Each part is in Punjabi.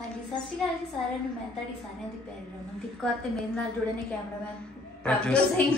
ਹਾਂਜੀ ਸਤਿ ਸ਼੍ਰੀ ਅਕਾਲ ਜੀ ਸਾਰਿਆਂ ਨੂੰ। ਮੈਂ ਤੁਹਾਡੀ ਸਾਰਿਆਂ ਦੀ ਪਿਆਰੀ ਰਮਨਦੀਪ ਕੌਰ ਤੇ ਮੇਰੇ ਨਾਲ ਜੁੜੇ ਨੇ ਕੈਮਰਾਮੈਨ ਪ੍ਰਭਜੋਤ ਸਿੰਘ।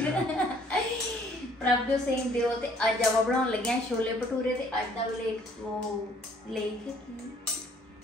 ਪ੍ਰਭਜੋਤ ਸਿੰਘ ਦਿਓ ਤੇ ਅੱਜ ਆਪਾਂ ਬਣਾਉਣ ਲੱਗੇ ਛੋਲੇ ਭਟੂਰੇ ਤੇ ਅੱਜ ਦਾ ਲੇਖ ਉਹ ਲੇਖ ਕੀ?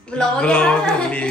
ਵਲੌਗ ਹੈ।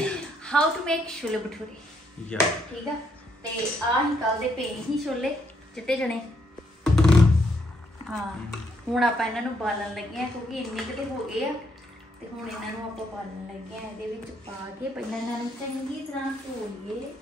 How to make chole bhature. Yeah. ਠੀਕ ਆ? ਤੇ ਆਹ ਹੀ ਕੱਲ ਦੇ ਪਏ ਹੀ ਛੋਲੇ ਚਿੱਟੇ ਜਣੇ। ਹਾਂ ਹੁਣ ਆਪਾਂ ਇਹਨਾਂ ਨੂੰ ਬਾਲਣ ਲੱਗੇ ਆ ਕਿਉਂਕਿ ਇੰਨੇ ਕਿਤੇ ਹੋ ਗਏ ਆ। ਤੇ ਹੁਣ ਇਹਨਾਂ ਨੂੰ ਆਪਾਂ ਬਾਲਣ ਲੱਗੇ ਆ ਇਹਦੇ ਵਿੱਚ ਪਾ ਕੇ ਪਹਿਲਾਂ ਇਹਨਾਂ ਨੂੰ ਚੰਗੀ ਤਰ੍ਹਾਂ ਧੋ ਲਈਏ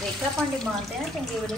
ਦੇਖਾ ਭਾਂਡੇ ਮਾਰਦੇ ਆ ਨਾ ਚੰਗੇ ਵੇਲੇ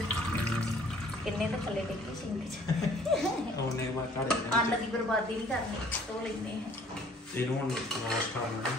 ਕਿੰਨੇ ਤਾਂ ਥੱਲੇ ਡਿੱਗੇ ਸਿੰਕ ਚ। ਉਹਨੇ ਬਾਅਦ ਕਾੜੇ ਅੰਨ ਦੀ ਬਰਬਾਦੀ ਨਹੀਂ ਕਰਨੀ ਧੋ ਲੈਂਦੇ ਆ। ਇਹਨੂੰ ਹੁਣ ਵਾਸ਼ ਕਰਨਾ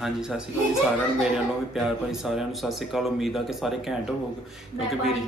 ਹਾਂਜੀ ਸਤਿ ਸ਼੍ਰੀ ਅਕਾਲ ਜੀ ਸਾਰਿਆਂ ਨੂੰ। ਮੇਰੇ ਵੱਲੋਂ ਵੀ ਪਿਆਰ ਭਰੀ ਸਾਰਿਆਂ ਨੂੰ ਸਤਿ ਸ਼੍ਰੀ ਅਕਾਲ। ਉਮੀਦ ਆ ਕਿ ਸਾਰੇ ਘੈਂਟ ਹੋਵੋਗੇ। ਕਿਉਂਕਿ ਮੇਰੀ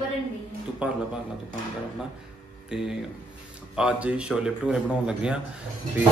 ਤੂੰ ਭਰ ਲਾ ਭਰ ਲਾ ਤੂੰ ਕੰਮ ਕਰ ਆਪਣਾ। ਤੇ ਅੱਜ ਹੀ ਛੋਲੇ ਭਟੂਰੇ ਬਣਾਉਣ ਲੱਗੇ ਆ ਤੇ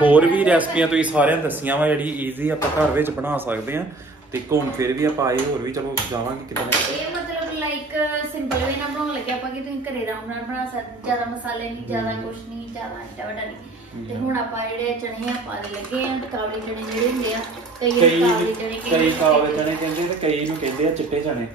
ਹੋਰ ਵੀ ਰੈਸਪੀਆਂ ਤੁਸੀਂ ਸਾਰਿਆਂ ਨੇ ਦੱਸੀਆਂ ਵਾ ਜਿਹੜੀ ਈਜ਼ੀ ਆਪਾਂ ਘਰ ਵਿੱਚ ਬਣਾ ਸਕਦੇ ਆ ਤੇ ਹੁਣ ਫਿਰ ਵੀ ਆਪਾਂ ਆਏ ਹੋਰ ਵੀ ਚਲੋ ਜਾਵਾਂਗੇ ਕਿਤੇ ਨਾ ਕਿਤੇ। ਇਹ ਮਤਲਬ ਲਾਈਕ ਸਿੰਪਲ ਵੇ ਨਾਲ ਬਣਾਉਣ ਲੱਗੇ ਆਪਾਂ ਕਿ ਤੁਸੀਂ ਘਰੇ ਆਰਾਮ ਨਾਲ ਬਣਾ ਸਕਦੇ ਜ਼ਿਆਦਾ ਮਸਾਲੇ ਨਹੀਂ ਜ਼ਿਆਦਾ ਕੁਛ ਨਹੀਂ ਜ਼ਿਆਦਾ ਇੱਟਾ ਨਹੀਂ। ਤੇ ਹੁਣ ਆਪਾਂ ਜਿਹੜੇ ਚਣੇ ਆ ਪਾ ਦੇ ਲੱਗੇ ਆ ਕਾਬਲੀ ਚਣੇ ਜਿਹੜੇ ਹੁੰਦੇ ਆ ਕਈ ਕਈ ਕਾਬਲੀ ਚਣੇ ਕਈ ਕਾਲੇ ਚਣੇ ਕਹਿੰਦੇ ਤੇ ਕਈ ਨੂੰ ਕਹਿੰਦੇ ਆ ਚਿੱਟੇ ਚਣੇ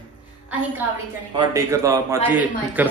ਅਸੀਂ ਕਾਬਲੀ ਚਣੇ ਸਾਡੇ ਗੁਰਦਾਸ ਮਾਝੇ ਕਰ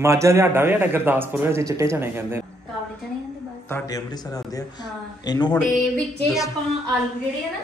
ਮਾਝਾ। ਦੇ ਸਾਡਾ ਵੀ ਸਾਡਾ ਗੁਰਦਾਸਪੁਰ ਵਿੱਚ ਚਿੱਟੇ ਚਣੇ ਕਹਿੰਦੇ ਆ। ਕਾਬਲੀ ਚਣੇ ਹੁੰਦੇ ਬਸ। ਤੁਹਾਡੇ ਅੰਮ੍ਰਿਤਸਰ ਆਉਂਦੇ ਆ। ਹਾਂ। ਇਹਨੂੰ ਹੁਣ ਤੇ ਵਿੱਚੇ ਆਪਾਂ ਆਲੂ ਜਿਹੜੇ ਆ ਨਾ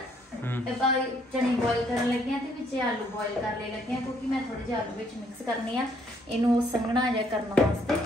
ਹਮ। ਆਪਾਂ ਚਣੇ ਬੋਇਲ ਕਰਨ ਲੱਗੇ ਆ ਤੇ ਵਿੱਚੇ ਆਲੂ ਬੋਇਲ ਕਰ ਲਏ ਲੱਗੇ ਆ ਕਿਉਂਕਿ ਮੈਂ ਥੋੜੇ ਜਿਹਾ ਆਲੂ ਵਿੱਚ ਮਿਕਸ ਕਰਨੇ ਆ। ਇਹਨੂੰ ਸੰਘਣਾ ਜਿਹਾ ਕਰਨ ਵਾਸਤੇ।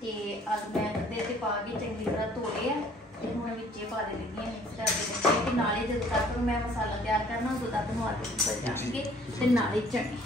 ਤੇ ਆਲੂ ਮੈਂ ਅੱਧੇ ਤੇ ਪਾ ਕੇ ਚੰਗੀ ਤਰ੍ਹਾਂ ਧੋ ਲਏ ਆ। ਤੇ ਹੁਣ ਵਿੱਚੇ ਪਾ ਦੇ ਲੱਗੀ ਆ ਮਿਕਸ ਕਰ ਦੇ ਲੱਗੀ ਆ। ਤੇ ਨਾਲੇ ਜਦੋਂ ਤੱਕ ਮੈਂ ਮਸਾਲਾ ਤਿਆਰ ਕਰਨਾ ਉਦੋਂ ਤੱਕ ਨੂੰ ਆਲੂ ਉੱਪਰ ਜਾਣਗੇ ਤੇ ਨਾਲੇ ਚਣੇ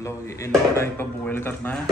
ਲਓ ਜੀ ਇਹਨੂੰ ਆਪਾਂ ਬੋਇਲ ਕਰਨਾ ਹੈ।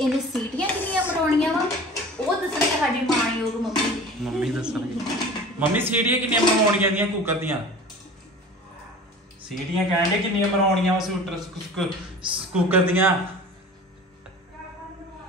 ਇਹਨੇ ਸੀਟੀਆਂ ਕਿੰਨੀਆਂ ਮਰਾਉਣੀਆਂ ਵਾ? ਉਹ ਦੱਸਣਗੇ ਸਾਡੀ ਮਾਣਯੋਗ ਮੰਮੀ। ਮੰਮੀ ਦੱਸਣਗੇ। ਮੰਮੀ ਸੀੜੀਆਂ ਕਿੰਨੀਆਂ ਬਣਾਉਣੀਆਂ ਦੀਆਂ ਕੁੱਕਰ ਦੀਆਂ? ਸੀੜੀਆਂ ਕਹਿੰਦੇ ਕਿੰਨੀਆਂ ਬਣਾਉਣੀਆਂ ਵਾ ਸੂਟਰ ਕੁੱਕਰ ਦੀਆਂ?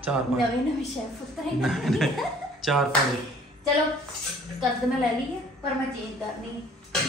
ਚਾਰ ਪੰਜ ਨਵੇਂ ਨਵੇਂ ਸ਼ੈਫ ਉਤਰੇ ਚਾਰ ਪੰਜ ਚਲੋ ਕਰਦ ਮੈਂ ਲੈ ਲਈ ਹੈ ਪਰ ਮੈਂ ਚੇਂਜ ਕਰਨੀ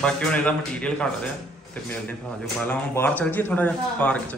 ਬਾਕੀ ਹੁਣ ਇਹਦਾ ਮਟੀਰੀਅਲ ਕੱਢ ਰਿਹਾ। ਤੇ ਮਿਲਦੇ ਹਾਂ ਆ ਜਾਓ। ਪਹਿਲਾਂ ਹੁਣ ਬਾਹਰ ਚੱਲ ਜੀਏ ਥੋੜਾ ਜਿਹਾ ਪਾਰਕ 'ਚ?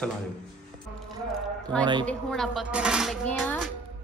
ਚਲ ਆ ਜਾਓ। ਹਾਂਜੀ ਤੇ ਹੁਣ ਆਪਾਂ ਕਰਨ ਲੱਗੇ ਆ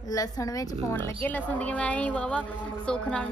ਲਸਣ ਵਿੱਚ ਪਾਉਣ ਲੱਗੇ ਲਸਣ ਦੀਆਂ। ਮੈਂ ਹੀ ਵਾਵਾ ਸੁੱਖ ਨਾਲ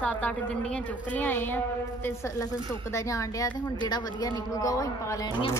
7-8 ਡੰਡੀਆਂ ਚੁੱਕ ਲਿਆਏ ਆ ਤੇ ਲਸਣ ਸੁੱਕਦਾ ਜਾਣ ਡਿਆ ਤੇ ਹੁਣ ਜਿਹੜਾ ਵਧੀਆ ਨਿਕਲੂਗਾ ਉਹ ਅਸੀਂ ਪਾ ਲੈਣੀਆਂ।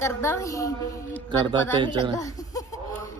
ਕਰਦਾ ਵੀ। ਕਰਦਾ ਤਿੰਨ ਚਾਰ-।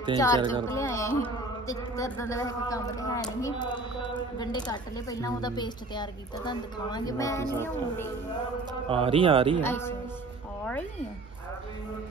ਤਿੰਨ ਚਾਰ ਕਰਦਾ। ਲਿਆਏ ਤੇ ਕਰਨ ਦਾ ਕੋਈ ਕੰਮ ਤੇ ਹੈ ਨਹੀਂ। ਗੰਡੇ ਕੱਟ ਲਏ ਪਹਿਲਾਂ ਉਹਦਾ ਪੇਸਟ ਤਿਆਰ ਕੀਤਾ ਤੁਹਾਨੂੰ ਦਿਖਾਵਾਂਗੇ। ਮੈਂ ਨਹੀਂ ਆਉਂਦੀ। ਆ ਰਹੀ ਆ ਰਹੀ ਹੈ ਆ ਰਹੀ ਹੈ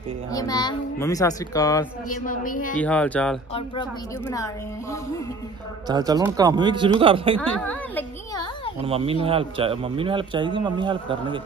ਇਹ ਮੈਂ ਮੰਮੀ ਸਤਿ ਸ੍ਰੀ ਅਕਾਲ। ਇਹ ਮੰਮੀ ਹੈ। ਕੀ ਹਾਲ ਚਾਲ? ਔਰ ਪਰ ਵੀਡੀਓ ਬਣਾ ਰਹੇ ਹਾਂ ਤਾਂ ਚਲ ਹੁਣ ਕੰਮ ਵੀ ਸ਼ੁਰੂ ਕਰ ਲਾਂਗੇ। ਹਾਂ ਲੱਗੀ ਆ ਹੁਣ ਮੰਮੀ ਨੂੰ ਹੈਲਪ ਚਾਹੀਦੀ ਮੰਮੀ ਨੂੰ ਹੈਲਪ ਚਾਹੀਦੀ ਮੰਮੀ ਹੈਲਪ ਕਰਨਗੇ।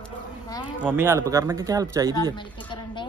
ਮੰਮੀ ਹੈਲਪ ਕਰਨਗੇ ਕਿ ਹੈਲਪ ਚਾਹੀਦੀ ਹੈ ਮਿਲ ਕੇ ਕਰਨ ਦੇ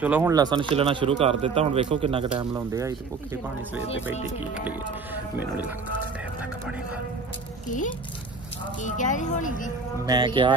ਚਲੋ ਹੁਣ ਲਸਣ ਛਿਲਣਾ ਸ਼ੁਰੂ ਕਰ ਦਿੱਤਾ ਹੁਣ ਵੇਖੋ ਕਿੰਨਾ ਕੁ ਟਾਈਮ ਲਾਉਂਦੇ ਆ ਇਹ ਭੁੱਖੇ ਭਾਣੇ ਸਵੇਰ ਦੇ ਬੈਠੇ ਕੀ ਮੈਨੂੰ ਨਹੀਂ ਲੱਗਦਾ ਕਿ ਟਾਈਮ ਲੱਗ ਬਣੇਗਾ। ਕੀ? ਕੀ ਕਹਿ ਹੋਣੀ ਜੀ? ਮੈਂ ਕਿਹਾ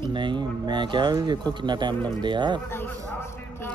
ਨਹੀਂ ਮੈਂ ਕਿਹਾ ਵੀ ਵੇਖੋ ਕਿੰਨਾ ਟਾਈਮ ਲਾਉਂਦੇ ਆ।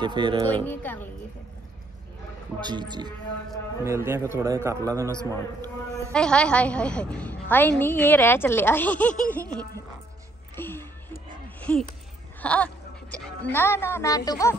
ਤੇ ਫਿਰ ਜੀ ਜੀ। ਮਿਲਦੇ ਆ ਫਿਰ ਥੋੜਾ ਜਿਹਾ ਕਰ ਲਾਂਗੇ ਮੈਂ ਸਮਾਨ। ਹਾਏ ਹਾਏ ਹਾਏ ਹਾਏ ਹਾਏ। ਨਹੀਂ ਇਹ ਰਹਿ ਚੱਲਿਆ। ਹਾਂ। ਨਾ ਨਾ ਨਾ ਟੁਕੋ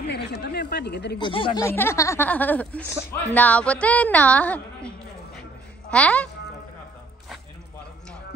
ਮੇਰੇ ਛੱਤੋਂ ਨੇ ਭੱਜ ਕੇ ਤੇਰੀ ਗੋਦੀ ਫੜ ਲਈ ਨਾ। ਨਾ ਪੁੱਤ ਨਾ। ਹੈ?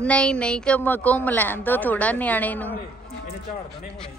ਨਹੀਂ ਨਹੀਂ ਕਿ ਘੁੰਮ ਲੈਣ ਦੋ ਥੋੜਾ ਨਿਆਣੇ ਨੂੰ। ਇਹਨੇ ਝਾੜ ਦਣੇ ਹੁਣੇ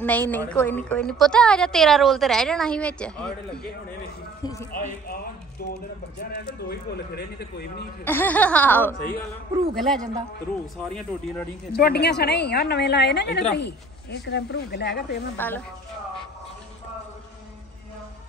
ਨਹੀਂ ਨਹੀਂ ਕੋਈ ਨਹੀਂ ਕੋਈ ਨਹੀਂ ਪੁੱਤ ਆ ਜਾ ਤੇਰਾ ਰੋਲ ਤੇ ਰਹਿ ਜਾਣਾ ਸੀ ਵਿੱਚ। ਆੜੇ ਲੱਗੇ ਹੁਣੇ ਵੇਖੀ ਆ ਆ ਦੋ ਦਿਨ ਬੱਜਿਆ ਰਿਹਾ ਤੇ ਦੋ ਹੀ ਫੁੱਲ ਖੜੇ ਨਹੀਂ ਤੇ ਕੋਈ ਵੀ ਨਹੀਂ ਖਿੜਿਆ ਆਹੋ। ਸਹੀ ਗੱਲ ਆ। ਭਰੂਗ ਲੈ ਜਾਂਦਾ। ਧਰੂ ਸਾਰੀਆਂ ਡੋਡੀਆਂ ਡਾਡੀਆਂ ਖਿੱਚ ਡੋਡੀਆਂ ਸਣੇ ਹੀ ਆ ਨਵੇਂ ਲਾਏ ਨਾ ਜਿਹੜੇ ਤੁਸੀਂ। ਇੱਕ ਦਿਨ ਭਰੂਗ ਲੈ ਗਿਆ ਫੇਰ ਮੈਂ ਚੱਲ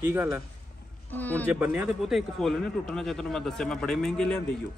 ਕੀ ਗੱਲ ਆ? ਹੁਣ ਜੇ ਬੰਨਿਆ ਤੇ ਪੁੱਤ ਇੱਕ ਫੁੱਲ ਨੇ ਟੁੱਟਣਾ ਜੇ ਤੈਨੂੰ ਮੈਂ ਦੱਸਿਆ ਮੈਂ ਬੜੇ ਮਹਿੰਗੇ ਲਿਆਂਦੇ ਈ ਓ।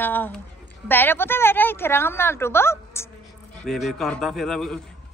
ਆਹੋ। ਬੈਠਾ ਪੁੱਤ ਬੈਠਾ ਇੱਥੇ ਆਰਾਮ ਨਾਲ ਟੁਬਾ। ਵੇ ਵੇ ਕਰਦਾ ਫੇਰ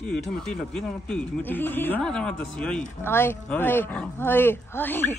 ਢੀਠ ਮਿੱਟੀ ਲੱਗੀ ਤਾਂ ਢੀਠ ਮਿੱਟੀ ਲੱਗੀ ਨਾ ਤੇ ਮੈਂ ਦੱਸਿਆ ਹੀ ਹਾਏ। ਹਾਏ ਹਾਏ ਹਾਏ।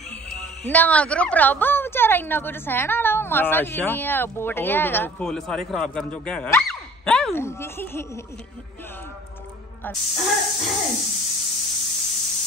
ਨਾ ਕਰੋ ਪ੍ਰਭਾ ਉਹ ਵਿਚਾਰਾ ਇੰਨਾ ਕੁਝ ਸਹਿਣ ਵਾਲਾ ਉਹ ਮਾਸਾ ਜੀ। ਨਹੀਂ ਹੈ ਬੋਟ ਉਹ ਗਿਆ ਹੈਗਾ। ਫੁੱਲ ਸਾਰੇ ਖਰਾਬ ਕਰਨ ਜੋਗਾ ਹੈਗਾ।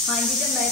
ਹਾਂਜੀ ਤੇ ਮੈਂ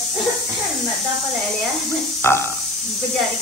ਮੈਂ ਤਾਂ ਆਪਾਂ ਲੈ ਲਿਆ। ਬਜ਼ਾਰੀ।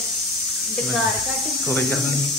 ਡਕਾਰ ਘੱਟ। ਕੋਈ ਗੱਲ ਨਹੀਂ।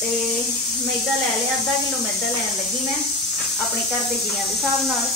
ਤੇ ਮੈਦਾ ਲੈ ਲਿਆ ਅੱਧਾ ਕਿਲੋ ਮੈਦਾ ਲੈਣ ਲੱਗੀ ਮੈਂ ਆਪਣੇ ਘਰ ਦੇ ਜੀਆਂ ਦੇ ਹਿਸਾਬ ਨਾਲ।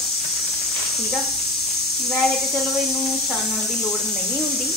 ਠੀਕ ਆ? ਵੈਸੇ ਤੇ ਚਲੋ ਇਹਨੂੰ ਛਾਣਨ ਦੀ ਲੋੜ ਨਹੀਂ ਹੁੰਦੀ।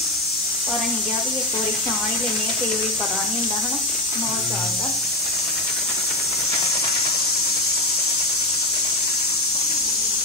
ਪਰ ਅਸੀਂ ਕਿਹਾ ਵੀ ਇੱਕ ਵਾਰੀ ਛਾਂ ਹੀ ਲੈਨੇ ਆ ਕਈ ਵਾਰੀ ਪਤਾ ਨਹੀਂ ਹੁੰਦਾ ਹਨਾ ਮਾਲ ਚਾਲ ਦਾ।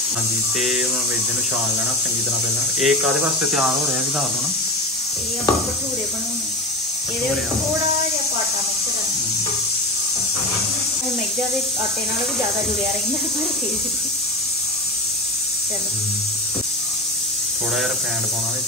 ਹਾਂਜੀ ਤੇ ਹੁਣ ਮੈਂ ਇਹਨੂੰ ਛਾਣ ਲੈਣਾ ਚੰਗੀ ਤਰ੍ਹਾਂ ਪਹਿਲਾਂ। ਇਹ ਕਾਦੇ ਵਾਸਤੇ ਤਿਆਰ ਹੋ ਰਿਹਾ ਵੀ ਦੱਸ ਦੋ ਨਾ। ਇਹ ਆਪਾਂ ਭਟੂਰੇ ਬਣਾਉਣੇ ਇਹਦੇ ਥੋੜਾ ਜਿਹਾ ਆਟਾ ਮਿਕਸ ਕਰਨਾ। ਇਹ ਮੈਦਾ ਆਟੇ ਨਾਲ ਵੀ ਜ਼ਿਆਦਾ ਜੁੜਿਆ ਰਹਿੰਦਾ ਪਰ ਫਿਰ ਚਲੋ। ਥੋੜਾ ਜਿਹਾ ਰਿਫਾਈਂਡ ਪਾਉਣਾ ਵਿੱਚ।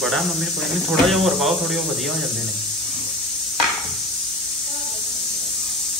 ਬੜਾ ਮੰਮੀ ਕੋਈ ਨਹੀਂ ਥੋੜਾ ਜਿਹਾ ਹੋਰ ਪਾਓ ਥੋੜੀ ਉਹ ਵਧੀਆ ਹੋ ਜਾਂਦੇ ਨੇ।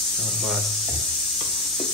ਸ਼ਾਬਾਸ਼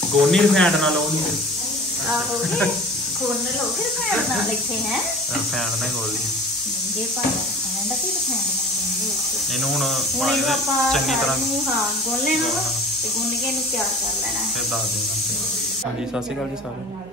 ਗੋਨੀ ਰਿਫਾਈਂਡ ਨਾਲ ਉਹ ਨਹੀਂ ਆਹੋ ਖੋਣ ਲੋ ਫਿਰ ਫੈਨ ਨਾਲ ਇੱਥੇ ਹੈ। ਰਿਫਾਈਂਡ ਨਾਲ ਗੋਲੀ ਖਾਣ ਦਾ ਫਿਰ ਫੈਨ ਨਾਲ ਇਹਨੂੰ ਹੁਣ ਚੰਗੀ ਤਰ੍ਹਾਂ ਹਾਂ ਗੁੰਨ ਲੈਣਾ ਤੇ ਗੁੰਨ ਕੇ ਇਹਨੂੰ ਤਿਆਰ ਕਰ ਲੈਣਾ ਫਿਰ ਦੱਸ ਦੇ ਹਾਂਜੀ ਸਤਿ ਸ਼੍ਰੀ ਅਕਾਲ ਜੀ ਸਾਰਿਆਂ ਨੂੰ।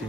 ਤੇ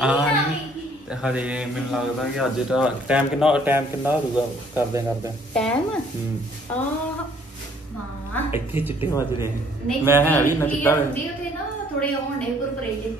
ਆ ਨਹੀਂ। ਤੇ ਹਰੇ ਮੈਨੂੰ ਲੱਗਦਾ ਕਿ ਅੱਜ ਦਾ ਟਾਈਮ ਕਿੰਨਾ ਟਾਈਮ ਕਿੰਨਾ ਹੋ ਜਾਊਗਾ ਕਰਦੇ ਕਰਦੇ। ਟਾਈਮ ਹੂੰ। ਆ ਇੱਥੇ ਚਿੱਟੇ ਵੱਜ ਰਹੇ ਨਹੀਂ ਮੈਂ ਹੈ ਵੀ ਨਾ ਚਿੱਟਾ ਹੁੰਦੀ ਉੱਥੇ ਨਾ ਥੋੜੇ ਹੋਣੇ ਗੁਰਪਰੇ ਜੇ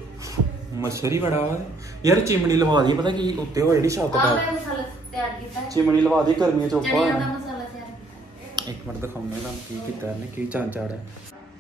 ਮੱਛਰ ਹੀ ਬੜਾ ਵਾ। ਯਾਰ ਚਿਮਣੀ ਲਵਾ ਦੀ ਪਤਾ ਕੀ ਉੱਤੇ ਉਹ ਜਿਹੜੀ ਛੱਤ ਆ ਦਾ ਮੈਂ ਮਸਾਲਾ ਤਿਆਰ ਕੀਤਾ। ਹੈ ਚਿਮਣੀ ਲਵਾ ਦੀ ਗਰਮੀਆਂ ਚ ਦਾ ਮਸਾਲਾ ਤਿਆਰ ਕੀਤਾ। ਇੱਕ ਮਿੰਟ ਦਿਖਾਉਂਦਾ ਤੁਹਾਨੂੰ ਕੀ ਕੀਤਾ ਇਹਨੇ ਕੀ ਚਾਂ ਚਾੜਿਆ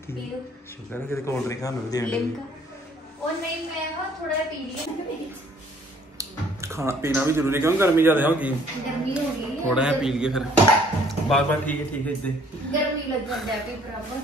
ਪੀਓ ਸ਼ੁਕਰ ਹੈ ਕਿ ਕੋਲਡ ਡਰਿੰਕ ਸਾਨੂੰ ਵੀ ਦੇਣ ਲਈ ਉਹ ਨਹੀਂ ਮੈਂ ਵਾ ਥੋੜਾ ਜਿਹਾ ਪੀ ਲਿਆ ਖਾਣਾ ਪੀਣਾ ਵੀ ਜ਼ਰੂਰੀ ਕਿਉਂ ਗਰਮੀ ਜ਼ਿਆਦਾ ਹੋ ਗਈ? ਗਰਮੀ ਹੋ ਗਈ। ਹੈ। ਥੋੜਾ ਜਿਹਾ ਪੀ ਲਈਏ ਫਿਰ। ਬਾਰ ਬਾਰ ਠੀਕ ਹੈ ਠੀਕ ਹੈ ਇੱਥੇ। ਗਰਮੀ ਲੱਗਣ ਦਾ ਕਿ ਬਰਾਬਰ।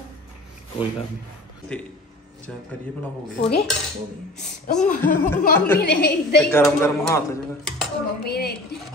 ਕੋਈ ਗੱਲ ਨਹੀਂ। ਤੇ ਚੈੱਕ ਕਰੀਏ ਭਲਾ ਹੋ ਗਿਆ। ਹੋ ਗਏ? ਮੰਮੀ ਨੇ ਇਦਾਂ ਹੀ ਗਰਮ ਗਰਮ ਹੱਥ ਜਿਹੜਾ ਮੰਮੀ ਨੇ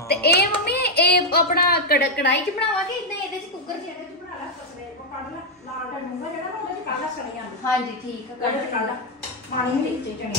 ਤੇ ਇਹ ਮੰਮੀ ਇਹ ਆਪਣਾ ਕੜ ਕੜਾਈ ਚ ਬਣਾਵਾਂਗੇ ਇਦਾਂ ਇਹਦੇ ਚ ਕੁੱਕਰ ਚ ਬਣਾ ਲਾ? ਸਵੇਰ ਕੋ ਕੱਢ ਲਾ ਲਾਲ ਦਾ ਨੂੰਗਾ ਜਿਹੜਾ ਉਹਦੇ ਚ ਕਾਲਾ ਸੜੀਆਂ ਨੂੰ। ਹਾਂਜੀ ਠੀਕ ਕੱਢ ਕੱਢ ਕੱਢ ਪਾਣੀ ਦੇ ਵਿੱਚ ਦਾ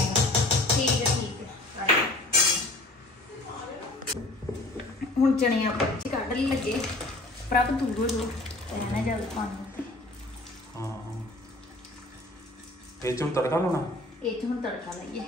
ਠੀਕ ਹੈ ਠੀਕ ਹੈ। ਹੁਣ ਚਣਿਆ ਚ ਕੱਢ ਲਈ ਲੱਗੇ ਪ੍ਰਭ ਦੂਰ ਹੋ ਜੋ ਰਹਿਣਾ ਜਲ ਪਾਣੀ ਹਾਂ ਤੇ ਚੋਂ ਤੜਕਾ ਲਾਉਣਾ? ਇਹ ਚ ਤੜਕਾ ਲਾਈਏ।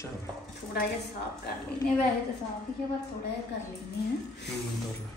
ਚਲ। ਥੋੜਾ ਜਿਹਾ ਸਾਫ਼ ਕਰ ਲੈਨੇ ਵੈਸੇ ਤਾਂ ਸਾਫ਼ ਹੀ ਹੈ ਪਰ ਥੋੜਾ ਜਿਹਾ ਕਰ ਲੈਨੇ ਆ ਹੂੰ ਕਰ ਲੈ।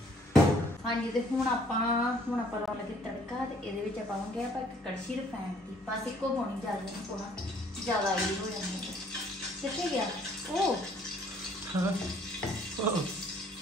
ਹਾਂਜੀ ਤੇ ਹੁਣ ਆਪਾਂ ਹੁਣ ਆਪਾਂ ਲਾਉਣ ਲੱਗੇ ਤੜਕਾ ਤੇ ਇਹਦੇ ਵਿੱਚ ਆਪਾਂ ਪਾਵਾਂਗੇ ਆਪਾਂ ਇੱਕ ਕੜਛੀ ਰਿਫਾਈਂਡ ਦੀ ਬਸ ਇੱਕੋ ਪਾਉਣੀ ਜ਼ਿਆਦਾ ਨਹੀਂ ਪਾਉਣਾ ਜ਼ਿਆਦਾ ਹੀ ਹੋ ਜਾਂਦਾ ਹੈ। ਕਿੱਥੇ ਗਿਆ? ਉਹ।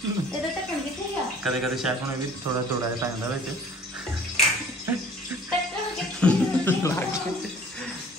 ਇਹਦਾ ਢੱਕਣ ਕਿੱਥੇ ਗਿਆ? ਕਦੇ ਕਦੇ ਸ਼ੈਫ ਹੁਣੇ ਵੀ ਥੋੜਾ ਥੋੜਾ ਜਿਹਾ ਪੈਂਦਾ ਵਿੱਚ?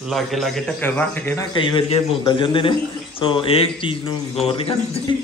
ਲਾਗੇ ਲਾਗੇ ਟੱਕਰ ਰੱਖ ਕੇ ਨਾ ਕਈ ਵਾਰੀ ਇਹ ਬੋਦਲ ਜਾਂਦੇ ਨੇ। ਸੋ ਇਹ ਚੀਜ਼ ਨੂੰ ਗੌਰ ਨਹੀਂ ਕਰਨੀ।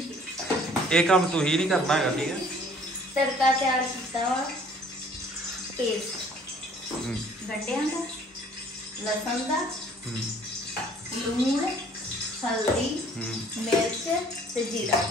ਇਹ ਕੰਮ ਤੂੰ ਹੀ ਨਹੀਂ ਕਰਨਾ ਹੈਗਾ ਠੀਕ ਹੈ? ਤੜਕਾ ਤਿਆਰ ਕੀਤਾ ਵਾ ਪੇਸਟ ਹੂੰ ਗੰਢਿਆਂ ਦਾ ਲਸਣ ਦਾ ਹੂੰ ਲੂਣ ਹਲਦੀ ਹੂੰ ਮਿਰਚ ਤੇ ਜੀਰਾ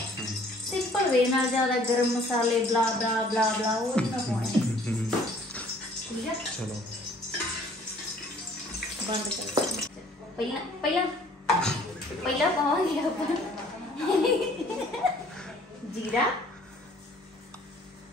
ਸਿੰਪਲ ਵੇ ਨਾਲ ਜ਼ਿਆਦਾ ਗਰਮ ਮਸਾਲੇ ਬਲਾ ਬਲਾ ਬਲਾ ਬਲਾ ਉਹ ਨਹੀਂ ਪਾਉਣੇ ਹੂੰ। ਠੀਕ ਹੈ ਚਲੋ ਬੰਦ ਕਰ ਪਹਿਲਾਂ ਪਹਿਲਾਂ ਪਹਿਲਾਂ ਪਾਵਾਂਗੇ ਆਪਾਂ ਜੀਰਾ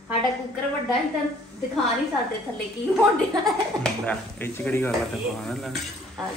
ਸਾਡਾ ਕੁੱਕਰ ਵੱਡਾ ਹੈ ਤਾਂ ਦਿਖਾ ਨਹੀਂ ਸਕਦੇ ਥੱਲੇ ਕੀ ਹੋਣ ਡਿਆ ਹੈ। ਲੈ ਇਹ ਚ ਕਿਹੜੀ ਗੱਲ ਆ ਤੇ ਪਾਣਾ ਲੈ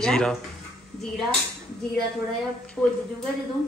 ਜੀਰਾ। ਜੀਰਾ। ਜੀਰਾ ਥੋੜਾ ਜਿਹਾ ਭੁੱਜ ਜੂਗਾ ਜਦੋਂ।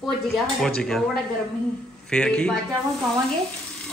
ਭੁੱਜ ਗਿਆ ਭੁੱਜ ਗਿਆ। ਬੜਾ ਗਰਮ ਹੀ। ਫੇਰ ਕੀ? ਬਾਅਦ ਚ ਆਪਾਂ ਪਾਵਾਂਗੇ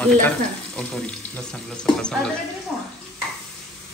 ਲਸਣ। ਉਹ ਸੌਰੀ ਲਸਣ ਲਸਣ ਲਸਣ ਅਦਰਕ ਨਹੀਂ ਪਾਉਣਾ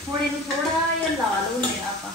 ਹੁਣ ਇਹਨੂੰ ਥੋੜਾ ਜਿਹਾ ਲਾਲ ਹੋਣ ਆਪਾਂ।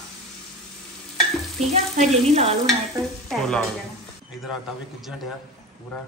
ਠੀਕ ਹੈ ਹਜੇ ਨਹੀਂ ਲਾਲ ਹੋਣਾ ਇਹ ਤਾਂ ਲੱਗ ਜਾਣਾ। ਇਧਰ ਆਟਾ ਵੀ ਕੁੱਜਣ ਡਿਆ ਪੂਰਾ।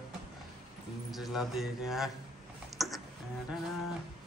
ਜਿਲਾ ਦੇ ਗਿਆ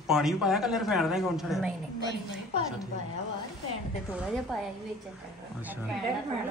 ਪਾਣੀ ਵੀ ਪਾਇਆ ਕੱਲੇ ਰਫੈਣ ਦਾ ਹੀ ਕੌਣ ਛੜਿਆ? ਨਹੀਂ ਨਹੀਂ ਨਹੀਂ ਨਹੀਂ। ਪਾਣੀ ਪਾਇਆ ਵਾ ਰਿਫਾਈਂਡ ਤੇ ਥੋੜਾ ਜਿਹਾ ਪਾਇਆ ਹੀ ਵਿੱਚ। ਅੱਛਾ।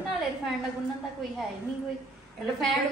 ਨਾਲੇ ਰਿਫਾਈਂਡ ਦਾ ਗੁੰਨਣ ਦਾ ਕੋਈ ਹੈ ਹੀ ਨਹੀਂ ਕੋਈ।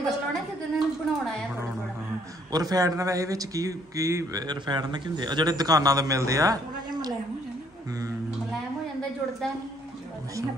ਬੋਲਣਾ ਕਿ ਇਹਨਾਂ ਨੂੰ ਬਣਾਉਣਾ ਆ ਥੋੜਾ ਥੋੜਾ ਹਾਂ। ਉਹ ਰਫੈਣ ਨਾਲ ਵੈਸੇ ਵਿੱਚ ਕੀ ਕੀ ਰਫੈਣ ਨਾਲ ਕੀ ਹੁੰਦੇ ਆ? ਜਿਹੜੇ ਦੁਕਾਨਾਂ ਤੇ ਮਿਲਦੇ ਆ। ਥੋੜਾ ਜਿਹਾ ਮਲਾਇਮ ਹੋ ਜਾਣਾ ਹੂੰ। ਮਲਾਇਮ ਹੋ ਜਾਂਦਾ ਜੁੜਦਾ ਨਹੀਂ।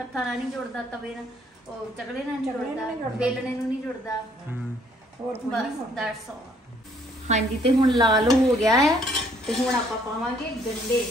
ਹੱਥਾਂ ਨਾਲ ਨਹੀਂ ਜੁੜਦਾ। ਤਵੇ ਨਾਲ। ਉਹ ਚਕਲੇ ਨਾਲ ਨਹੀਂ ਜੁੜਦਾ ਵੇਲਣੇ ਨੂੰ ਨਹੀਂ ਜੁੜਦਾ। ਹੂੰ। ਹੋਰ ਬਸ ਦੈਟਸ ਆਲ ਹਾਂਜੀ ਤੇ ਹੁਣ ਲਾਲ ਹੋ ਗਿਆ ਹੈ ਤੇ ਹੁਣ ਆਪਾਂ ਪਾਵਾਂਗੇ ਗੰਡੇ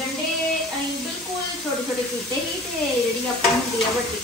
ਗੰਡੇ ਅਸੀਂ ਬਿਲਕੁਲ ਛੋਟੇ ਛੋਟੇ ਕੀਤੇ ਹੀ ਤੇ ਜਿਹੜੀ ਆਪਾਂ ਹੁੰਦੀ ਆ ਵੱਡੀ।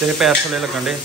ਤੇਰੇ ਪੈਰ ਥੱਲੇ ਲੱਗਣ ਦੇ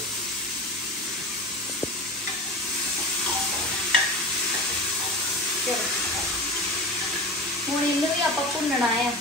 ਹੁਣ ਇਹਨੂੰ ਵੀ ਆਪਾਂ ਭੁੰਨਣਾ ਆ।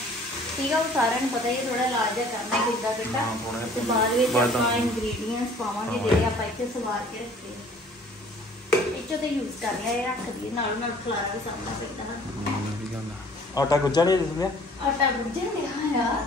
ਠੀਕ ਆ ਉਹ ਸਾਰਿਆਂ ਨੂੰ ਪਤਾ ਹੀ ਥੋੜਾ ਲਾਲ ਜਿਹਾ ਕਰਨਾ ਕਿੱਦਾਂ ਗੰਡਾ ਹਾਂ, ਥੋੜ੍ਹਾ ਜਿਹਾ ਤੇ ਬਾਅਦ ਵਿੱਚ ਬਾਅਦ ਆਪਾਂ ਵਿੱਚ। ਇੰਗਰੀਡੀਅੰਟਸ ਪਾਵਾਂਗੇ ਜਿਹੜੇ ਆਪਾਂ ਇੱਥੇ ਸਵਾਰ ਕੇ ਰੱਖੇ ਇੱਚੋ ਤੇ ਯੂਜ਼ ਕਰ ਲਿਆ ਇਹ ਰੱਖ ਦਈਏ ਨਾਲ ਨਾਲ ਖਲਾਰਾ ਵੀ ਸਾਹਮਣਾ ਪੈਂਦਾ ਨਾ। ਹੂੰ, ਇਹ ਗੱਲ ਆ। ਆਟਾ ਗੁੱਜਾ ਨਹੀਂ ਦਿੰਦੇ? ਆਟਾ ਗੁੱਝਣ ਗਿਆ ਯਾਰ।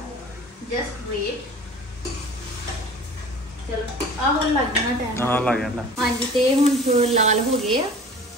ਜਸਟ ਵੇਟ ਚਲੋ ਆਹ ਹੁਣ ਲੱਗ ਜਾਣਾ ਟਾਈਮ ਹਾਂ ਲੱਗ ਜਾਂਦਾ। ਹਾਂਜੀ ਤੇ ਹੁਣ ਥੋੜੇ ਲਾਲ ਹੋ ਗਏ ਆ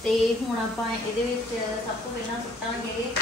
ਤੇ ਹੁਣ ਆਪਾਂ ਇਹਦੇ ਵਿੱਚ ਸਭ ਤੋਂ ਪਹਿਲਾਂ ਸੁੱਟਾਂਗੇ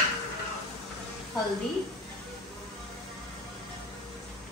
ਹਲਦੀ।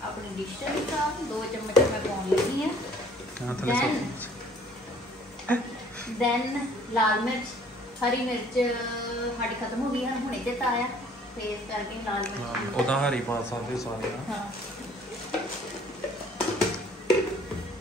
ਆਪਣੀ ਡਿਸ਼ ਵਿੱਚ ਆ ਦੋ ਚਮਚ ਮੈਂ ਪਾਉਣ ਲੱਗੀ ਆ ਹਾਂ ਥੱਲੇ ਸੁੱਟ ਦੈਨ ਲਾਲ ਮਿਰਚ ਹਰੀ ਮਿਰਚ ਸਾਡੀ ਖਤਮ ਹੋ ਗਈ ਹਨ ਹੁਣੇ ਤੇ ਆਇਆ ਤੇ ਇਸ ਕਰਕੇ ਲਾਲ ਮਿਰਚ ਉਹਦਾ ਹਰੀ ਪਾ ਸਕਦੇ ਸਾਰੇ ਹਾਂ।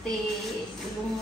ਤੇ ਲੂਣ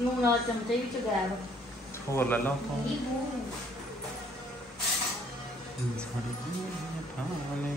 ਲੂਣ ਵਾਲਾ ਚਮਚੇ ਵਿੱਚ ਗਾਇਬ ਹੋਰ ਲੈ ਲਾ ਨਿੰਬੂ ਸਾਡੀ ਥਾਲੇ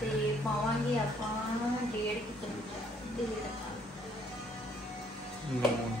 ਤੇ ਪਾਵਾਂਗੇ ਆਪਾਂ ਡੇਢ ਕੁ ਚਮਚਾ ਡੇਢ ਲੂਣ।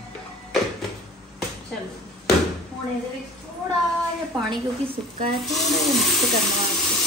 ਚਲੋ। ਹੁਣ ਇਹਦੇ ਵਿੱਚ ਥੋੜਾ ਜਿਹਾ ਪਾਣੀ ਕਿਉਂਕਿ ਸੁੱਕਾ ਹੈ ਥੋੜਾ ਜਿਹਾ ਮਿਕਸ ਕਰਨ ਵਾਸਤੇ।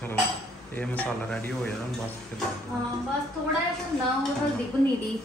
ਚਲੋ ਇਹ ਮਸਾਲਾ ਰੈਡੀ ਹੋ ਜਾਣਾ ਬਸ ਫਿਰ ਹਾਂ ਬਸ ਥੋੜਾ ਜਿਹਾ ਭੁੰਨਾ ਉਹ ਹਲਦੀ ਭੁੰਨੀ ਦੀ।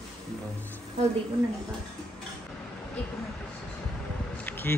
ਹਲਦੀ ਭੁੰਨਣੀ ਬਾਅਦ ਇੱਕ ਮਿੰਟ। ਕੀ?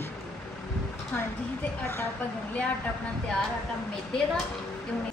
ਹਾਂਜੀ ਤੇ ਆਟਾ ਆਪਾਂ ਗੁੰਨ ਲਿਆ। ਆਟਾ ਆਪਣਾ ਤਿਆਰ ਆਟਾ ਮੈਦੇ ਦਾ ਤੇ ਹੁਣ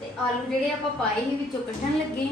ਤੇ ਆਲੂ ਜਿਹੜੇ ਆਪਾਂ ਪਾਏ ਸੀ ਵਿੱਚੋਂ ਕੱਢਣ ਲੱਗੇ।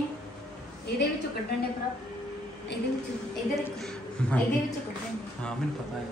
ਇਹਦੇ ਵਿੱਚੋਂ ਕੱਢਣ ਦੇ ਭਰਾ। ਇਹਦੇ ਵਿੱਚੋਂ ਇਹਦੇ ਵਿੱਚੋਂ ਇਹਦੇ ਵਿੱਚੋਂ ਕੱਢਣ ਹਾਂ ਮੈਨੂੰ ਪਤਾ ਹੈ।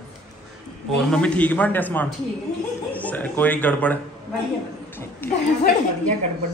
ਹੋਰ ਮੰਮੀ ਠੀਕ ਬਣ ਗਿਆ ਸਮਾਨ? ਠੀਕ ਕੋਈ ਗੜਬੜ? ਵਧੀਆ। ਵਧੀਆ ਵਧੀਆ ਗੜਬੜ।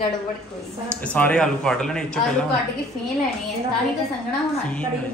ਗੜਬੜ ਕੋਈ ਇਹ ਸਾਰੇ ਆਲੂ ਕੱਢ ਲੈਣੇ ਇਹ ਚੋਂ ਆਲੂ ਪਹਿਲਾਂ। ਕੱਢ ਕੇ ਫੇਂ ਲੈਣੇ ਆ ਤਾਂ ਹੀ ਤਾਂ ਸੰਘਣਾ ਹੋਣਾ ਹੈ ਲੈਣੇ।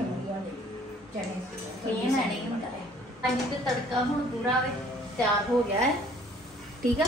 ਚਨੇ ਫੇਂ ਲੈਣੇ ਹੁੰਦਾ ਹੈ ਹਾਂਜੀ ਤੇ ਤੜਕਾ ਹੁਣ ਪੂਰਾ ਵੇ ਤਿਆਰ ਹੋ ਗਿਆ ਹੈ। ਠੀਕ ਆ?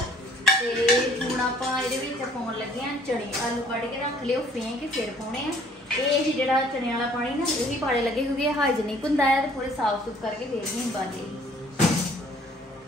ਤੇ ਹੁਣ ਆਪਾਂ ਇਹਦੇ ਵਿੱਚ ਪਾਉਣ ਲੱਗੇ ਆ ਚਣੇ ਆਲੂ ਕੱਢ ਕੇ ਰੱਖ ਲਿਓ ਫੇਂ ਕੇ ਫਿਰ ਪਾਉਣੇ ਆ। ਇਹ ਹੀ ਜਿਹੜਾ ਚਣਿਆਂ ਵਾਲਾ ਪਾਣੀ ਨਾ ਇਹ ਵੀ ਪਾੜੇ ਲੱਗੇ ਕਿਉਂਕਿ ਇਹ ਹਾਈਜੀਨਿਕ ਹੁੰਦਾ ਹੈ ਤੇ ਪੂਰੇ ਸਾਫ਼ ਸੁਥ ਕਰਕੇ ਫੇਰ ਨਹੀਂ ਬਾਲੇ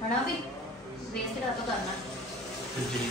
ਹਨਾ ਵੀ? ਵੇਸਟ ਕਰਨਾ। ਜੀ।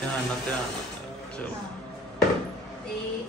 ਧਿਆਨ ਨਾਲ ਧਿਆਨ ਨਾਲ। ਚਲੋ। ਹਾਂ ਤੇ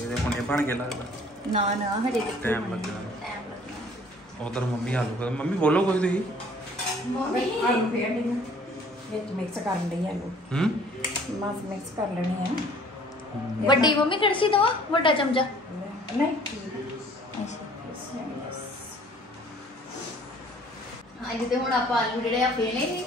ਇਹਦੇ ਹੁਣ ਬਣ ਗਿਆ ਲੱਗਦਾ। ਨਾ ਨਾ ਹਜੇ ਕਿੱਥੇ ਬਣਨਾ। ਲੱਗਣਾ। Time ਲੱਗਣਾ। ਉਧਰ ਮੰਮੀ ਆਲੂ ਕਰ ਮੰਮੀ ਬੋਲੋ ਕੁਝ ਤੁਸੀਂ। ਮੰਮੀ। ਆਲੂ ਫੇਰ ਨਹੀਂ ਵਿੱਚ ਮਿਕਸ ਕਰਨ ਲਈ ਆਲੂ। ਹੂੰ? ਮਾਸ ਮਿਕਸ ਕਰ ਲੈਣੇ ਆ। ਵੱਡੀ ਮੰਮੀ ਕੜਛੀ ਦਵਾ ਵੱਡਾ ਚਮਚਾ। ਨਹੀਂ ਠੀਕ ਹਾਂਜੀ ਤੇ ਹੁਣ ਆਪਾਂ ਆਲੂ ਜਿਹੜੇ ਆ ਫੇਣੇ ਸੀ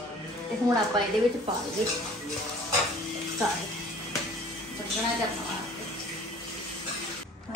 ਤੇ ਹੁਣ ਆਪਾਂ ਇਹਦੇ ਵਿੱਚ ਪਾ ਲਈਏ ਸਾਰੇ। ਚੰਗਣਾ ਕਰਨਾ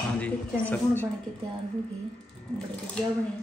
ਹਾਂਜੀ, ਚਨੇ ਹੁਣ ਬਣ ਕੇ ਤਿਆਰ ਹੋ ਗਏ ਬੜੇ ਵਧੀਆ ਬਣੇ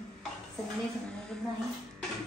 ਸੰਨੇ ਸੰਨੇ ਬਣਾਏ।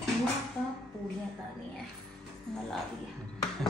ਹੁਣ ਆਪਾਂ ਪੂਰੀਆਂ ਕਰਨੀਆਂ ਮਲਾ ਦੀਆਂ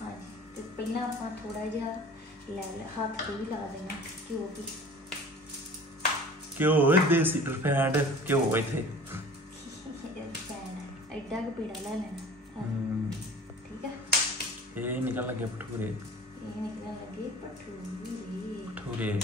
ਹਾਂਜੀ ਤੇ ਪਹਿਲਾਂ ਆਪਾਂ ਥੋੜਾ ਜਿਹਾ ਲੈ ਲੈ ਹੱਥ ਤੇ ਵੀ ਲਾ ਦੇਣਾ ਘਿਓ ਵੀ। ਕਿਉਂ ਦੇਸੀ ਰਿਫਾਈਂਡ ਕਿਉਂ ਇੱਥੇ। ਐਡਾ ਕੁ ਪੀੜਾ ਲੈ ਲੈਣਾ। ਹਾਂ, ਹਮ, ਠੀਕ ਆ। ਇਹ ਨਿਕਲ ਲੱਗੇ ਭਟੂਰੇ। ਇਹ ਨਿਕਲਣ ਲੱਗੇ ਪਠੂਰੇ ਭਟੂਰੇ।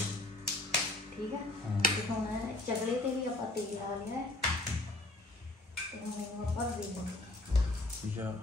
ਠੀਕ ਆ। ਹਾਂ। ਤੇ ਹੁਣ ਚਗਲੇ ਤੇ ਵੀ ਆਪਾਂ ਤੇਲ ਲਾ ਲਿਆ ਹੈ। ਤੇ ਹੁਣ ਇਹਨੂੰ ਆਪਾਂ ਵੇਲਣਾ ਜਾ।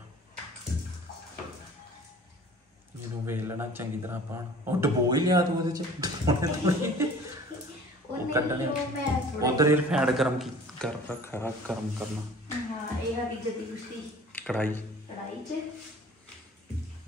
ਇਹਨੂੰ ਵੇਲ ਲੈਣਾ ਚੰਗੀ ਤਰ੍ਹਾਂ ਆਪਾਂ ਉਹ ਡਬੋ ਹੀ ਲਿਆ ਤੂੰ ਉਹਦੇ ਚ। ਉਹ ਉਹ ਨਹੀਂ। ਕੱਢਣੇ ਉਹ ਮੈਂ ਥੋੜਾ ਉਧਰ ਰਿਫਾਈਂਡ ਗਰਮ ਕੀ ਕਰ ਰੱਖਾ ਗਰਮ ਕਰਨਾ। ਹਾਂ ਇਹ ਜੱਦੀ ਕੁਸ਼ਤੀ ਕੜਾਈ ਕੜਾਈ 'ਚ।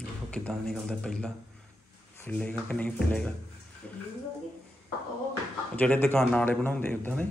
ਦੇਖੋ ਕਿਦਾਂ ਨਿਕਲਦਾ ਪਹਿਲਾਂ। ਫੁੱਲੇਗਾ ਕਿ ਨਹੀਂ ਫੁੱਲੇਗਾ? ਉਹ ਜਿਹੜੇ ਦੁਕਾਨਾਂ ਵਾਲੇ ਬਣਾਉਂਦੇ ਉਦਾਂ ਦੇ।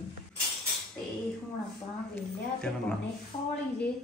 ਤੇ ਹੁਣ ਆਪਾਂ ਵੇਲਿਆ ਤੇ। ਪਾਉਣੇ ਹੌਲੀ ਜੇ।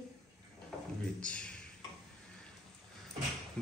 ਵਿੱਚ।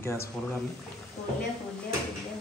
ਗੈਸ ਫੁੱਲ ਕਰ ਲਈ। ਖੋਲਿਆ ਖੋਲਿਆ ਖੋਲਿਆ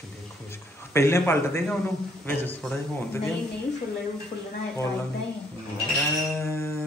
ਕਿੰਨੇ ਖੁਸ਼ ਪਹਿਲੇ ਪਲਟਦੇ ਨੇ ਉਹਨੂੰ। ਵਿੱਚ ਥੋੜਾ ਜਿਹਾ ਹੋਣ ਦਿੰਦੇ ਨਹੀਂ ਨਹੀਂ ਫੁੱਲ ਫੁੱਲਣਾ ਹੈ। ਤਾਂ ਹੀ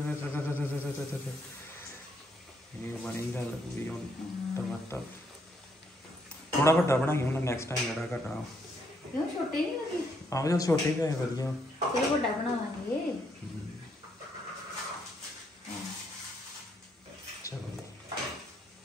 ਇਹ ਬਣੀ ਗੱਲ ਪੂਰੀ ਹੁਣ ਟਮਾਟਰ ਥੋੜਾ ਵੱਡਾ ਬਣਾਈ ਹੁਣ ਨੈਕਸਟ ਟਾਈਮ ਜਿਹੜਾ ਕੱਟਣਾ ਕਿਉਂ ਛੋਟੇ ਨਹੀਂ ਲੱਗੇ ਆਹ ਜੋ ਛੋਟੇ ਪਏ ਵਧੀਆ ਫਿਰ ਵੱਡਾ ਬਣਾਵਾਂਗੇ ਚਲੋ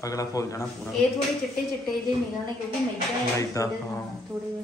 ਅਗਲਾ ਫੁੱਲ ਜਾਣਾ ਪੂਰਾ ਇਹ ਥੋੜੇ ਚਿੱਟੇ ਚਿੱਟੇ ਜਿਹੇ ਨਿਕਲਣੇ ਕਿਉਂਕਿ ਮੈਦਾ ਹੈ ਮੈਦਾ, ਇਹਦੇ- ਹਾਂ। ਥੋੜੇ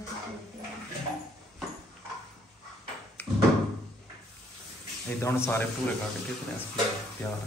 ਇਦਾਂ ਹੁਣ ਸਾਰੇ ਭਟੂਰੇ ਕੱਢ ਕੇ ਤੇ ਰੈਸਪੀ ਤਿਆਰ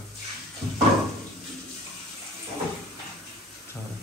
ਸਾਰੇ।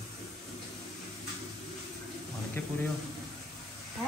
ਬਣ ਕੇ ਪੂਰੇ ਹੋ।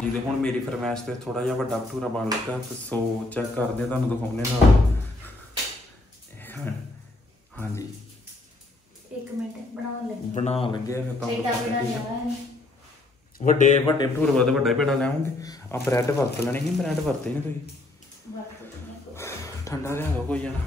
ਜਿਹਦੇ ਹੁਣ ਮੇਰੀ ਫਰਮਾਇਸ਼ ਤੇ ਥੋੜਾ ਜਿਹਾ ਵੱਡਾ ਭਟੂਰਾ ਬਣ ਲੱਗਾ ਤੇ ਸੋ ਚੈੱਕ ਕਰਦੇ ਆ, ਤੁਹਾਨੂੰ ਦਿਖਾਉਣੇ ਨਾਲ। ਹਾਂਜੀ। ਇੱਕ ਮਿੰਟ ਬਣਾਉਣ ਲੱਗੀ। ਬਣਾ ਲੱਗੇ ਫਿਰ ਹੈ। ਵੱਡੇ ਵੱਡੇ ਭਟੂਰੇ ਬਾਅਦ ਵੱਡਾ ਪੇੜਾ ਲਿਆਉਂਗੇ ਆ ਬ੍ਰੈਡ ਵਰਤ ਲੈਣੇ ਸੀ ਬ੍ਰੈਡ ਵਰਤੇ ਨਹੀਂ ਤੁਸੀਂ? ਵਰਤ। ਠੰਡਾ ਲਿਆ ਦੋ ਕੋਈ ਜਣਾ।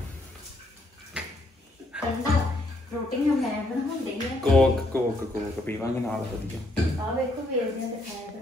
ਠੰਡਾ ਰੋਟੀਆਂ ਮੈਂ ਬਣਾਉਂਦੇ ਆ। ਕੋਕ ਕੋਕ ਕੋਕ ਪੀਵਾਂਗੇ ਨਾਲ ਵਧੀਆ। ਆ ਵੇਖੋ ਵੇਲਦੀਆਂ ਤੇ ਖਾਇਆ।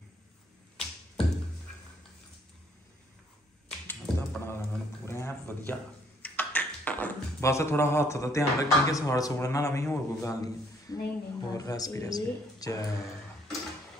ਤਾਂ। ਬਣਾ ਲੈਣਾ ਪੂਰਾ ਐਨ ਵਧੀਆ। ਬਸ ਥੋੜਾ ਹੱਥ ਦਾ ਧਿਆਨ ਰੱਖਾਂਗੇ ਸਾੜ ਸੂੜ ਨਾ ਨਵੀਂ ਹੋਰ ਕੋਈ ਗੱਲ ਨਹੀਂ। ਨਹੀਂ ਨਹੀਂ ਹੋਰ ਰੈਸਪੀ ਰੈਸਪੀ ਜੈ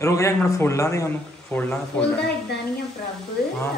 ਰੁਕ ਜਾ ਇੱਕ ਮਿੰਟ ਫੋਲਾਂ ਦੇ ਉਹਨੂੰ ਫੋਲਾਂ ਫੁੱਲਦਾ ਫੋਲਾਂ ਇਦਾਂ ਨਹੀਂ ਆ ਪ੍ਰਭ। ਹਾਂ।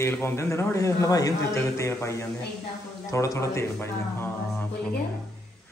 ਤੇਲ ਪਾਉਂਦੇ ਹੁੰਦੇ ਨਾ ਬੜੇ ਹਲਵਾਈ ਹੁੰਦੇ ਤੇ ਤੇਲ ਪਾਈ ਜਾਂਦੇ ਆ। ਥੋੜਾ ਥੋੜਾ ਤੇਲ ਪਾਈ ਜਾਂਦੇ ਹਾਂ ਭੁੱਲ ਗਿਆ।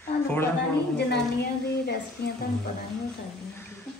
ਨਹੀਂ ਫੁੱਲਦਾ। ਜਨਾਨੀਆਂ ਦੀ ਰੈਸਪੀਆਂ ਤੁਹਾਨੂੰ ਪਤਾ ਨਹੀਂ ਹੋ ਸਕਦੀਆਂ ਠੀਕ ਹੈ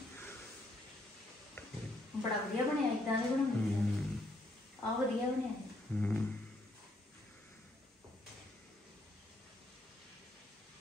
ਬੜਾ ਵਧੀਆ ਬਣਿਆ ਇਦਾਂ ਦੇ ਬਣਾਉਂਦੇ ਆ। ਵਧੀਆ ਬਣਿਆ।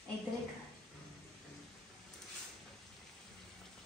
ਇੱਧਰ ਇੱਕ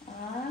ਆ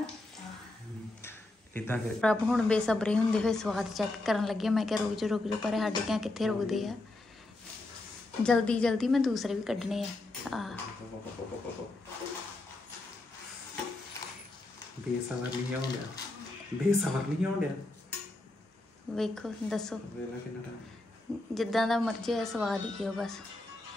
ਏਦਾਂ ਕਰ ਪ੍ਰਭ ਹੁਣ ਬੇਸਬਰੇ ਹੁੰਦੇ ਹੋਏ ਸਵਾਦ ਚੈੱਕ ਕਰਨ ਲੱਗੇ ਮੈਂ ਕਿਹਾ ਰੁਕ ਜਾ ਰੁਕ ਜਾ ਪਰ ਸਾਡੇ ਕਿਆ ਕਿੱਥੇ ਰੁਕਦੇ ਆ? ਜਲਦੀ ਜਲਦੀ ਮੈਂ ਦੂਸਰੇ ਵੀ ਕੱਢਣੇ ਆ। ਆ। ਬੇਸਬਰ ਨਹੀਂ ਆਉਂਦਾ ਬੇਸਬਰ ਨਹੀਂ ਆਉਂਦਾ ਵੇਖੋ ਦੱਸੋ। ਵੇਲਾ ਕਿੰਨਾ ਟਾਈਮ ਜਿੱਦਾਂ ਦਾ ਮਰਜ਼ੀ ਹੋਇਆ ਸਵਾਦ ਹੀ ਕਿਉਂ ਬਸ।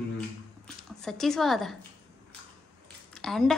ਹੂੰ। ਸੱਚੀ ਸਵਾਦ ਆ। ਐਂਡ?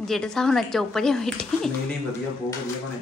ਜਿਹੜੇ ਹਿਸਾਬ ਨਾਲ ਚੁੱਪ ਜੇ ਬੈਠੇ। ਨਹੀਂ ਨਹੀਂ ਵਧੀਆ ਬਹੁਤ ਵਧੀਆ ਬਣਿਆ।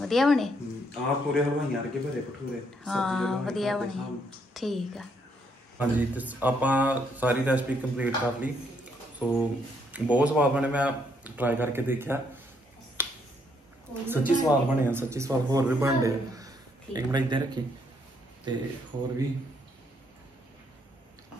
ਵਧੀਆ ਬਣੇ? ਆ ਪੂਰੇ ਹਲਵਾਈਆਂ ਵਰਗੇ ਭਰੇ ਭਟੂਰੇ। ਹਾਂ ਵਧੀਆ ਬਣੇ। ਠੀਕ ਆ। ਹਾਂਜੀ ਤੇ ਆਪਾਂ ਸਾਰੀ ਰੈਸਪੀ ਕੰਪਲੀਟ ਕਰ ਲਈ। ਸੋ ਬਹੁਤ ਸਵਾਦ ਬਣੇ ਮੈਂ ਟਰਾਈ ਕਰਕੇ ਦੇਖਿਆ। ਸੱਚੀ ਸਵਾਦ ਬਣੇ ਆ ਸੱਚੀ ਸਵਾਦ। ਹੋਰ ਵੀ ਬਣਦੇ ਆ। ਇੱਕ ਮਿੰਟ ਇੱਧਰ ਰੱਖੀ। ਤੇ ਹੋਰ ਵੀ।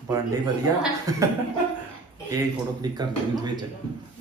ਬਣਦੇ ਵਧੀਆ। ਇਹ ਫੋਟੋ ਕਲਿੱਕ ਕਰ ਦਿਓ ਵਿੱਚ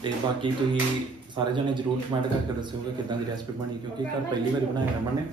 ਤੇ ਬਾਕੀ ਤੁਸੀਂ ਸਾਰੇ ਜਣੇ ਜਰੂਰ ਕਮੈਂਟ ਕਰਕੇ ਦੱਸਿਓ ਕਿ ਕਿਦਾਂ ਦੀ ਰੈਸਪੀ ਬਣੀ ਕਿਉਂਕਿ ਘਰ ਪਹਿਲੀ ਵਾਰੀ ਬਣਾਇਆ ਰਮਨ ਨੇ।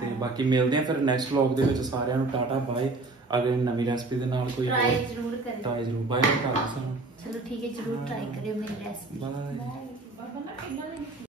ਤੇ ਬਾਕੀ ਮਿਲਦੇ ਆ ਫਿਰ ਨੈਕਸਟ ਵਲੌਗ ਦੇ ਵਿੱਚ ਸਾਰਿਆਂ ਨੂੰ। ਟਾਟਾ ਬਾਏ ਅਗਲੇ ਨਵੀਂ ਰੈਸਪੀ ਦੇ ਨਾਲ ਕੋਈ ਟਰਾਈ ਜ਼ਰੂਰ ਕਰਿਓ। ਟਰਾਈ ਜ਼ਰੂਰ। ਬਾਏ ਕਰ ਦਿਓ ਸਾਨੂੰ। ਚਲੋ ਠੀਕ ਹੈ ਜ਼ਰੂਰ ਟਰਾਈ ਕਰਿਓ ਮੇਰੀ ਰੈਸਪੀ ਬਾਏ